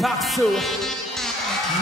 박수.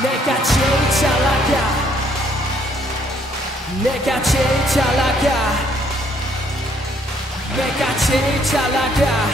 내가 제일 잘 나가. 내가 제일 잘 나가. 내가 제일 잘 나가.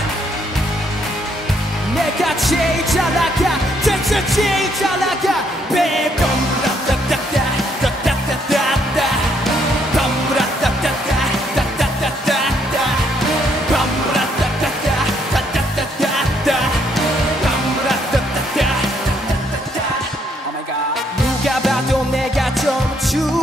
내가 제일 잘 나가. 진짜 제일 잘 나가. 베범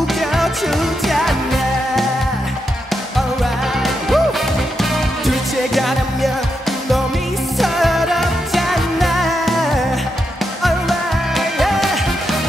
좀 죽여주잖아. Alright! 둘째가 나면 놈이 서럽잖아. Alright.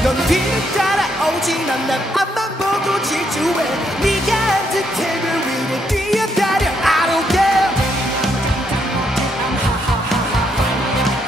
넌 뒤를 따라오지 난난 앞만 보고 질주해. 네가 앉은 테이블 위에 뛰어다녀. I don't care.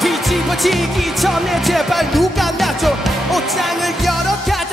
뒤집어지기 전에 제발 누가 나줘 옷장을 열어 가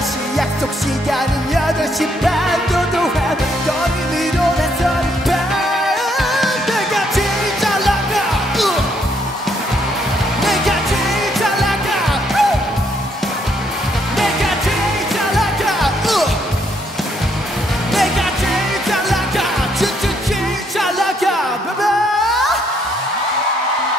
8시 약속 시간은 8시 반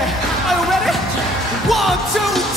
are you ready? One, two,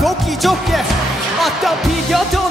보기 좋게 어떤 비교도 난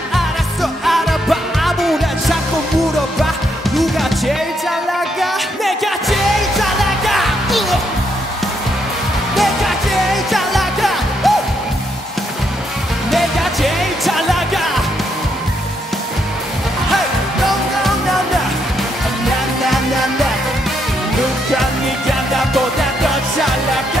잘나가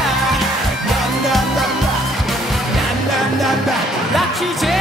난난난나 난난난나 나 키제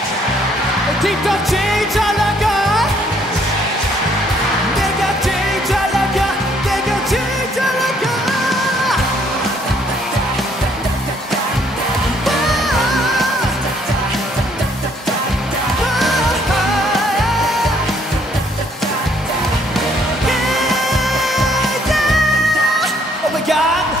God.